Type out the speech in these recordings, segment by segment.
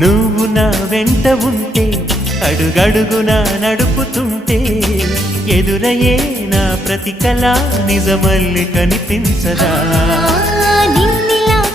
నువ్వు నా వెంట ఉంటే అడుగడుగునా నడుపుతుంటే ఎదురయ్యే నా ప్రతి కళ నిజమల్లి కనిపించదా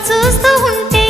చూస్తూ ఉంటే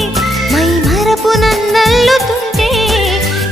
మై మరపు నన్నల్లుతుంటే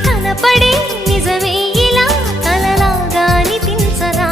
కనపడే నిజమే ఇలా కలలాగా అనిపించరా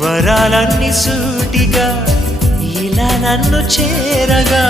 వరాలన్నీ సూటిగా ఇలా నన్ను చేరగా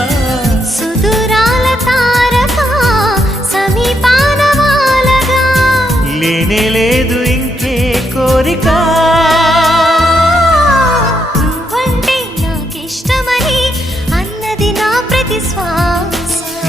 కోరిక.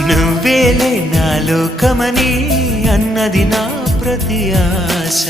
నువ్వేలే నా లోకమని అన్నది నా ప్రతి ఆశ.